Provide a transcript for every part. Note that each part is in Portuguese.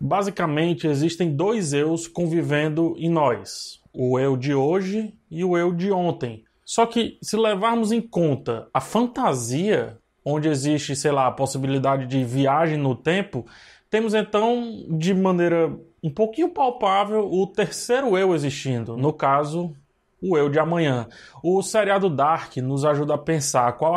Basicamente, existem dois eus convivendo em nós: o eu de hoje e o eu de ontem. Só que, se levarmos em conta a fantasia, onde existe, sei lá, a possibilidade de viagem no tempo, temos então, de maneira um pouquinho palpável, o terceiro eu existindo. No caso, o eu de amanhã. O seriado Dark nos ajuda a pensar qual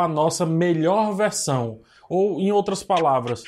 a nossa melhor versão, ou em outras palavras,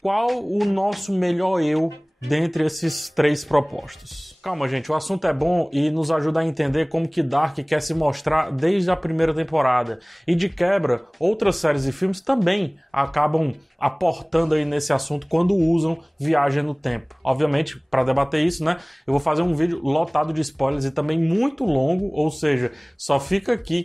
qual o nosso melhor eu dentre esses três propostos. Calma, gente, o assunto é bom e nos ajuda a entender como que Dark quer se mostrar desde a primeira temporada. E de quebra, outras séries e filmes também acabam aportando aí nesse assunto quando usam viagem no tempo. Obviamente, para debater isso, né, eu vou fazer um vídeo lotado de spoilers e também muito longo, ou seja, só fica aqui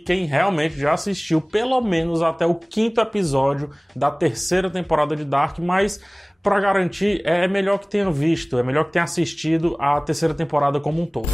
quem realmente já assistiu pelo menos até o quinto episódio da terceira temporada de Dark, mas para garantir, é melhor que tenha visto, é melhor que tenha assistido a terceira temporada como um todo.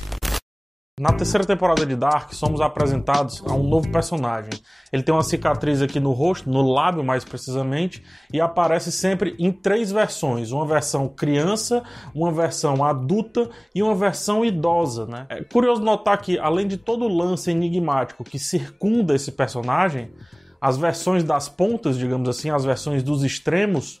Na terceira temporada de Dark, somos apresentados a um novo personagem. Ele tem uma cicatriz aqui no rosto, no lábio mais precisamente, e aparece sempre em três versões: uma versão criança, uma versão adulta e uma versão idosa. Né? É curioso notar que, além de todo o lance enigmático que circunda esse personagem, as versões das pontas, digamos assim, as versões dos extremos,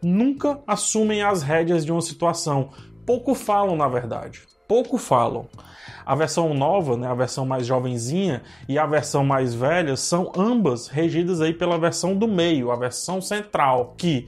nunca assumem as rédeas de uma situação. Pouco falam, na verdade. Pouco falam. A versão nova, né, a versão mais jovenzinha e a versão mais velha são ambas regidas aí pela versão do meio, a versão central, que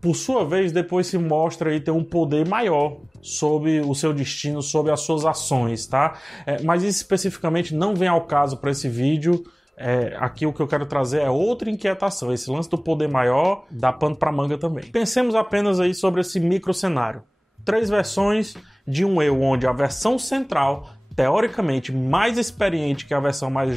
por sua vez depois se mostra aí ter um poder maior sobre o seu destino, sobre as suas ações, tá? É, mas isso especificamente não vem ao caso para esse vídeo. É, aqui o que eu quero trazer é outra inquietação. Esse lance do poder maior dá pano para manga também. Pensemos apenas aí sobre esse micro cenário. Três versões de um eu, onde a versão central, teoricamente mais experiente que a versão mais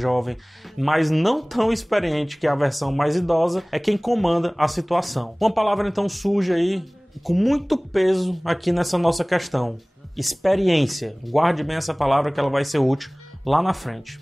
jovem, mas não tão experiente que a versão mais idosa, é quem comanda a situação. Uma palavra então surge aí com muito peso aqui nessa nossa questão: experiência. Guarde bem essa palavra que ela vai ser útil lá na frente.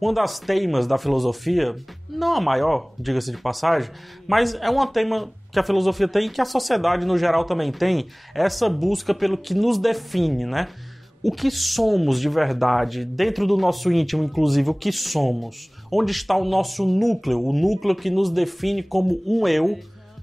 Uma das temas da filosofia, não a maior, diga-se de passagem, mas é uma tema que a filosofia tem e que a sociedade no geral também tem, essa busca pelo que nos define, né? O que somos de verdade, dentro do nosso íntimo, inclusive, o que somos? Onde está o nosso núcleo, o núcleo que nos define como um eu?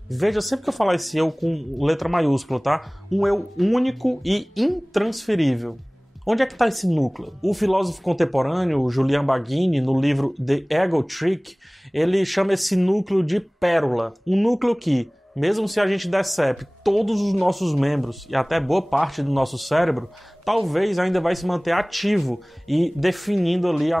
Veja, sempre que eu falar esse eu com letra maiúscula, tá? Um eu único e intransferível. Onde é que está esse núcleo? O filósofo contemporâneo Julian Baggini, no livro The Ego Trick, ele chama esse núcleo de pérola. Um núcleo que, mesmo se a gente decepe todos os nossos membros e até boa parte do nosso cérebro, talvez ainda vai se manter ativo e definindo ali a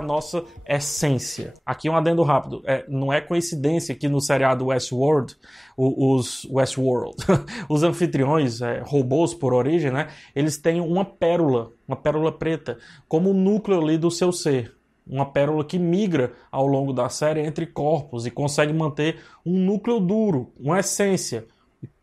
nossa essência. Aqui um adendo rápido, é, não é coincidência que no seriado Westworld, os Westworld, os anfitriões, é, robôs por origem, né, eles têm uma pérola, uma pérola preta, como o núcleo ali do seu ser. Uma pérola que migra ao longo da série entre corpos e consegue manter um núcleo duro, uma essência,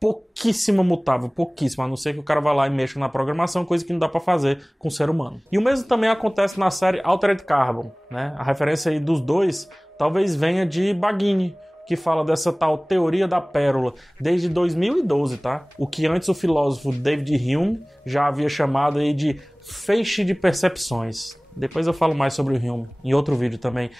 pouquíssima mutável, pouquíssima, a não ser que o cara vá lá e mexa na programação, coisa que não dá para fazer com o ser humano. E o mesmo também acontece na série Altered Carbon, né? A referência aí dos dois talvez venha de Baggini, que fala dessa tal teoria da pérola desde 2012, tá? O que antes o filósofo David Hume já havia chamado aí de feixe de percepções. Depois eu falo mais sobre o Hume em outro vídeo também.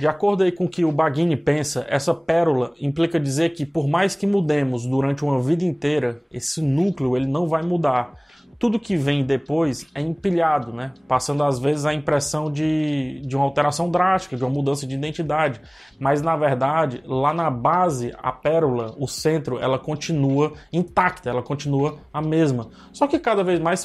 De acordo com o que o Baggini pensa, essa pérola implica dizer que por mais que mudemos durante uma vida inteira, esse núcleo ele não vai mudar tudo que vem depois é empilhado, né? Passando às vezes a impressão de, de uma alteração drástica, de uma mudança de identidade. Mas na verdade, lá na base, a pérola, o centro, ela continua intacta, ela continua a mesma. Só que cada vez mais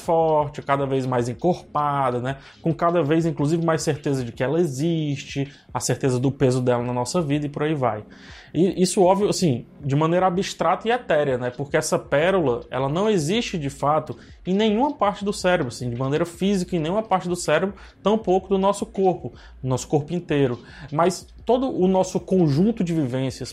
forte, cada vez mais encorpada, né? Com cada vez, inclusive, mais certeza de que ela existe, a certeza do peso dela na nossa vida e por aí vai. E isso, óbvio, assim, de maneira abstrata e etérea, né? Porque essa pérola, ela não existe de fato em nenhuma parte do cérebro, assim, de maneira física, em nenhuma parte do cérebro, tampouco do nosso corpo, do nosso corpo inteiro. Mas todo o nosso conjunto de vivências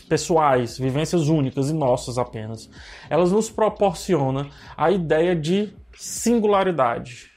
pessoais, vivências únicas e nossas apenas, elas nos proporcionam a ideia de singularidade.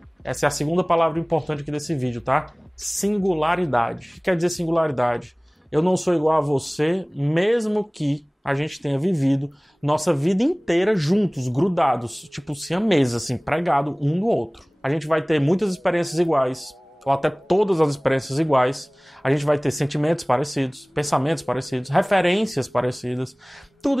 Essa é a segunda palavra importante aqui desse vídeo, tá? Singularidade. O que quer dizer singularidade? Eu não sou igual a você, mesmo que a gente tenha vivido nossa vida inteira juntos, grudados, tipo siameses, assim, pregado um no outro. A gente vai ter muitas experiências iguais, ou até todas as experiências iguais. A gente vai ter sentimentos parecidos, pensamentos parecidos, referências parecidas, tudo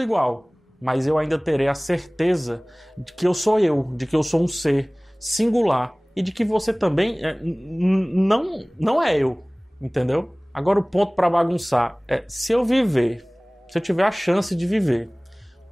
igual. Mas eu ainda terei a certeza de que eu sou eu, de que eu sou um ser singular e de que você também é, não, não é eu, entendeu? Agora o ponto para bagunçar é se eu viver, se eu tiver a chance de viver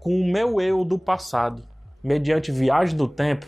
com o meu eu do passado, mediante viagem do tempo,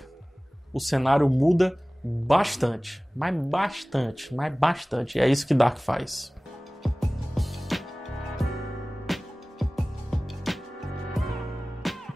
o cenário muda bastante, mas bastante, mas bastante. É isso que Dark faz.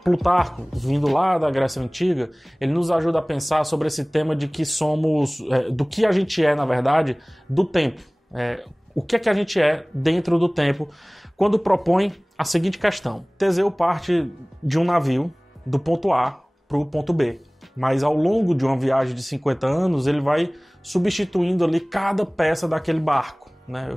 Plutarco, vindo lá da Grécia Antiga, ele nos ajuda a pensar sobre esse tema de que somos, é, do que a gente é, na verdade, do tempo. É, o que é que a gente é dentro do tempo, quando propõe a seguinte questão: Teseu parte de um navio do ponto A para o ponto B, mas ao longo de uma viagem de 50 anos, ele vai substituindo ali cada peça daquele barco. Né? Eu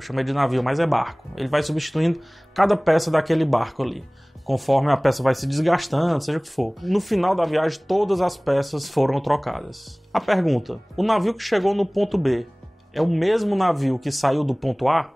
chamei de navio, mas é barco. Ele vai substituindo cada peça daquele barco ali conforme a peça vai se desgastando, seja o que for. No final da viagem, todas as peças foram trocadas. A pergunta: o navio que chegou no ponto B é o mesmo navio que saiu do ponto A?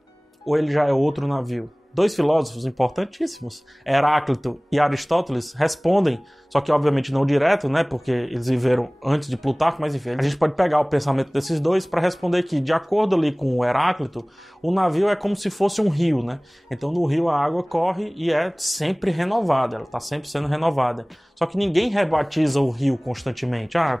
Ou ele já é outro navio? Dois filósofos importantíssimos, Heráclito e Aristóteles, respondem, só que obviamente não direto, né, porque eles viveram antes de Plutarco, mas enfim, a gente pode pegar o pensamento desses dois para responder que, de acordo ali com o Heráclito, o navio é como se fosse um rio, né? Então no rio a água corre e é sempre renovada, ela está sempre sendo renovada. Só que ninguém rebatiza o rio constantemente, ah,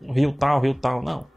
rio tal, rio tal, não.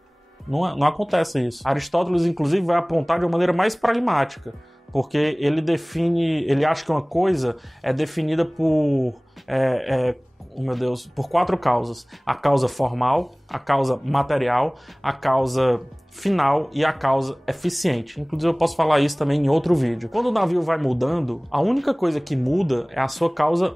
Não, não acontece isso. Aristóteles, inclusive, vai apontar de uma maneira mais pragmática porque ele define, ele acha que uma coisa é definida por, é, é, oh meu Deus, por quatro causas: a causa formal, a causa material, a causa final e a causa eficiente. Inclusive eu posso falar isso também em outro vídeo. Quando o navio vai mudando, a única coisa que muda é a sua causa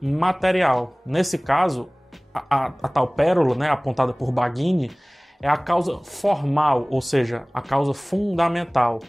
material. Nesse caso, a, a, a tal pérola, né, apontada por Baghini, é a causa formal, ou seja, a causa fundamental.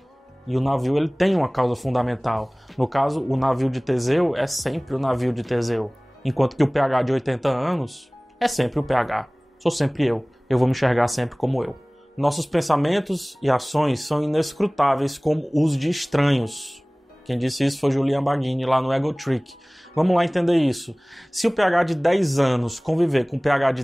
E o navio ele tem uma causa fundamental. No caso, o navio de Teseu é sempre o navio de Teseu. Enquanto que o PH de 80 anos é sempre o PH. Sou sempre eu. Eu vou me enxergar sempre como eu. Nossos pensamentos e ações são inescrutáveis como os de estranhos. Quem disse isso foi Julian Baghini lá no Ego Trick. Vamos lá entender isso. Se o PH de 10 anos conviver com o PH de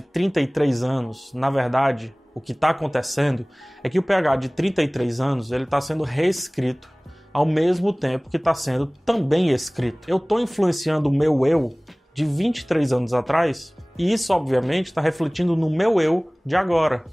33 anos, na verdade, o que está acontecendo é que o pH de 33 anos ele está sendo reescrito ao mesmo tempo que está sendo também escrito. Eu estou influenciando o meu eu de 23 anos atrás e isso obviamente está refletindo no meu eu de agora.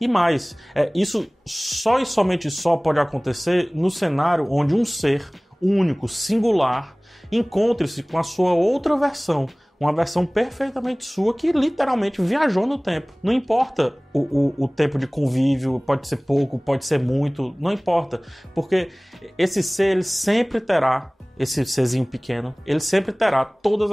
E mais, é, isso só e somente só pode acontecer no cenário onde um ser único, singular, encontre-se com a sua outra versão, uma versão perfeitamente sua que literalmente viajou no tempo. Não importa o, o, o, tempo de convívio, pode ser pouco, pode ser muito, não importa. Porque esse ser ele sempre terá, esse serzinho pequeno, ele sempre terá todas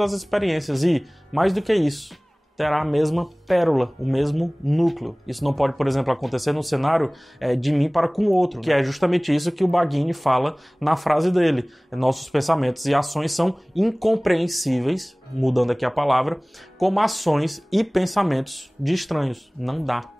as experiências e, mais do que isso, terá a mesma pérola, o mesmo núcleo. Isso não pode, por exemplo, acontecer no cenário é, de mim para com outro, que é justamente isso que o Baghini fala na frase dele. Nossos pensamentos e ações são incompreensíveis, mudando aqui a palavra, como ações e pensamentos de estranhos. Não dá.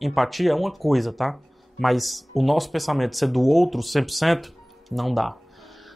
Empatia é uma coisa, tá? Mas o nosso pensamento ser do outro 100%, não dá.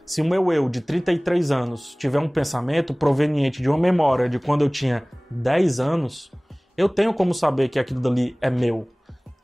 Se o meu eu de 33 anos tiver um pensamento proveniente de uma memória de quando eu tinha 10 anos, eu tenho como saber que aquilo dali é meu,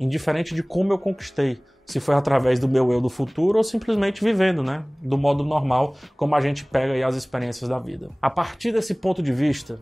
indiferente de como eu conquistei. Se foi através do meu eu do futuro ou simplesmente vivendo, né? Do modo normal, como a gente pega aí as experiências da vida. A partir desse ponto de vista,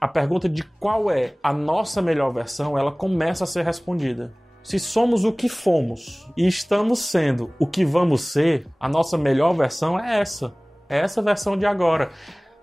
a pergunta de qual é a nossa melhor versão, ela começa a ser respondida. Se somos o que fomos e estamos sendo o que vamos ser, a nossa melhor versão é essa. É essa versão de agora.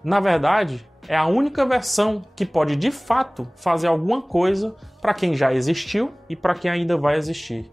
Na verdade, é a única versão que pode de fato fazer alguma coisa para quem já existiu e para quem ainda vai existir.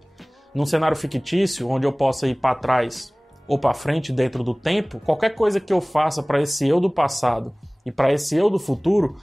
Num cenário fictício, onde eu possa ir para trás ou para frente dentro do tempo, qualquer coisa que eu faça para esse eu do passado e para esse eu do futuro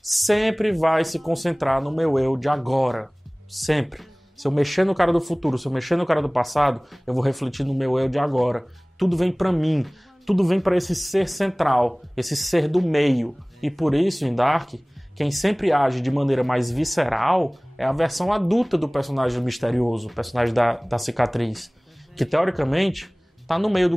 sempre vai se concentrar no meu eu de agora. Sempre. Se eu mexer no cara do futuro, se eu mexer no cara do passado, eu vou refletir no meu eu de agora. Tudo vem para mim. tudo vem para esse ser central, esse ser do meio. E por isso, em Dark, quem sempre age de maneira mais visceral é a versão adulta do personagem misterioso, o personagem da, da cicatriz, que teoricamente está no meio do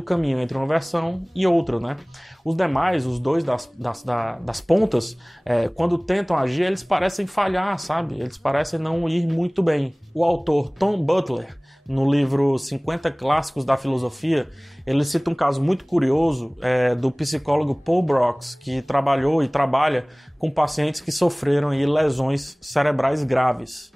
caminho entre uma versão e outra, né? Os demais, os dois das, das, das pontas, é, quando tentam agir, eles parecem falhar, sabe? Eles parecem não ir muito bem. O autor Tom Butler, no livro 50 Clássicos da Filosofia, ele cita um caso muito curioso é, do psicólogo Paul Brox, que trabalhou e trabalha com pacientes que sofreram aí, lesões cerebrais graves.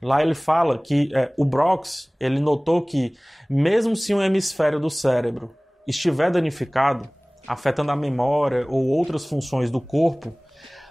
Lá ele fala que é, o Brox ele notou que mesmo se um hemisfério do cérebro estiver danificado, afetando a memória ou outras funções do corpo,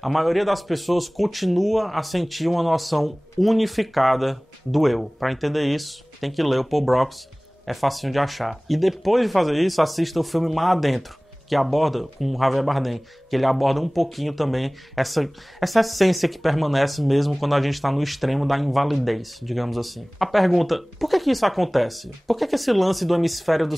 a maioria das pessoas continua a sentir uma noção unificada do eu. Para entender isso, tem que ler o Paul Brox, é facinho de achar. E depois de fazer isso, assista o filme Mar Adentro, que aborda com o Javier Bardem, que ele aborda um pouquinho também essa, essa essência que permanece mesmo quando a gente está no extremo da invalidez, digamos assim. A pergunta, por que que isso acontece? Por que que esse lance do hemisfério do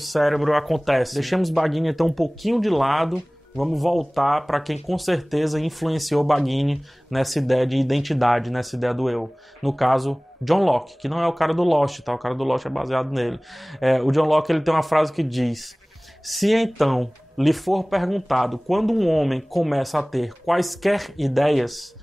cérebro acontece? Deixemos Baghini então um pouquinho de lado, vamos voltar para quem com certeza influenciou Baghini nessa ideia de identidade, nessa ideia do eu. No caso, John Locke, que não é o cara do Lost, tá? O cara do Lost é baseado nele. É, o John Locke ele tem uma frase que diz: se então lhe for perguntado quando um homem começa a ter quaisquer ideias,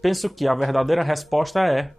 penso que a verdadeira resposta é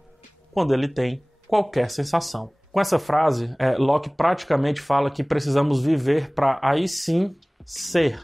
quando ele tem qualquer sensação. Com essa frase, é, Locke praticamente fala que precisamos viver para aí sim ser.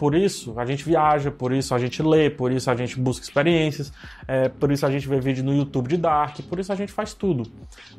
Por isso a gente viaja, por isso a gente lê, por isso a gente busca experiências, é, por isso a gente vê vídeo no YouTube de Dark, por isso a gente faz tudo.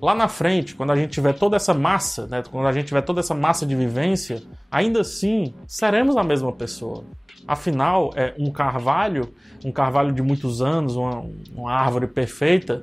Lá na frente, quando a gente tiver toda essa massa, né, quando a gente tiver toda essa massa de vivência, ainda assim seremos a mesma pessoa. Afinal, é um carvalho, um carvalho de muitos anos, uma, uma árvore perfeita,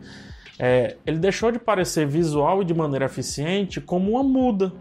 é, ele deixou de parecer visual e de maneira eficiente como uma muda.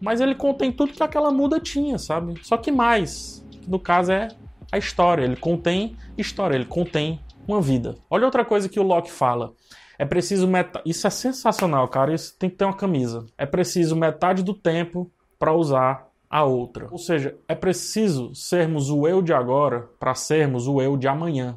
Mas ele contém tudo que aquela muda tinha, sabe? Só que mais no caso é a história. Ele contém história, ele contém uma vida. Olha outra coisa que o Locke fala. É preciso metade. Isso é sensacional, cara. Isso tem que ter uma camisa. É preciso metade do tempo para usar a outra. Ou seja, é preciso sermos o eu de agora para sermos o eu de amanhã.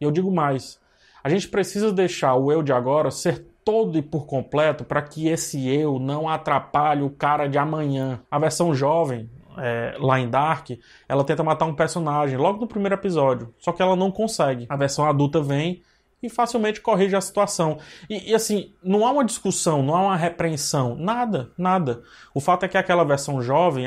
E eu digo mais: a gente precisa deixar o eu de agora ser todo e por completo para que esse eu não atrapalhe o cara de amanhã. A versão jovem é, em Dark, ela tenta matar um personagem logo no primeiro episódio, só que ela não consegue. A versão adulta vem e facilmente corrige a situação. E, e, assim, não há uma discussão, não há uma repreensão, nada, nada. O fato é que aquela versão jovem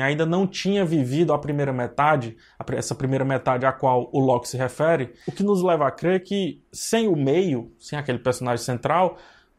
ainda não tinha vivido a primeira metade, essa primeira metade a qual o Locke se refere, o que nos leva a crer que sem o meio, sem aquele personagem central,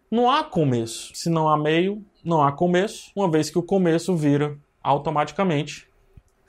não há começo. Se não há meio, não há começo, uma vez que o começo vira automaticamente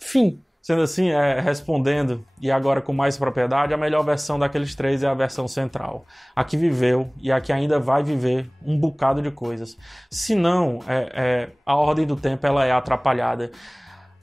Fim. Sendo assim, é, respondendo, e agora com mais propriedade, a melhor versão daqueles três é a versão central. A que viveu e a que ainda vai viver um bocado de coisas. Se não, é, é, a ordem do tempo ela é atrapalhada.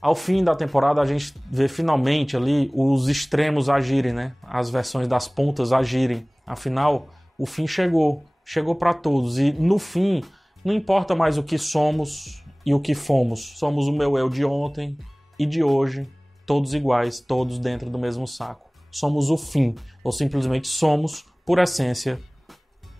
Ao fim da temporada, a gente vê finalmente ali os extremos agirem, né? As versões das pontas agirem. Afinal, o fim chegou. Chegou para todos. E no fim, não importa mais o que somos e o que fomos. Somos o meu eu de ontem, e de hoje, todos iguais, todos dentro do mesmo saco. Somos o fim, ou simplesmente somos, por essência,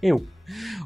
eu.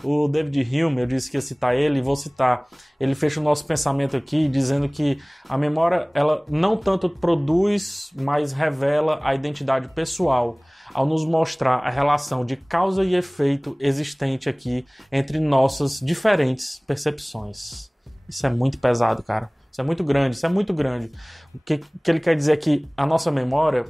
O David Hume, eu disse que ia citar ele, vou citar. Ele fecha o nosso pensamento aqui dizendo que a memória ela não tanto produz, mas revela a identidade pessoal, ao nos mostrar a relação de causa e efeito existente aqui entre nossas diferentes percepções. Isso é muito pesado, cara. Isso é muito grande, isso é muito grande. O que, que ele quer dizer é que a nossa memória,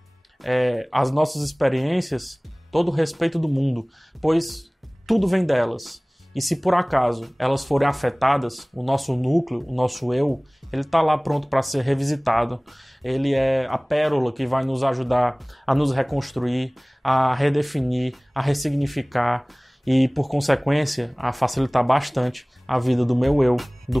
é, as nossas experiências, todo o respeito do mundo, pois tudo vem delas. E se por acaso elas forem afetadas, o nosso núcleo, o nosso eu, ele está lá pronto para ser revisitado. Ele é a pérola que vai nos ajudar a nos reconstruir, a redefinir, a ressignificar e, por consequência, a facilitar bastante a vida do meu eu do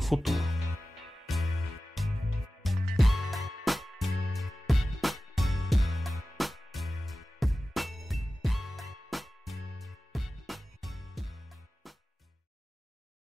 futuro.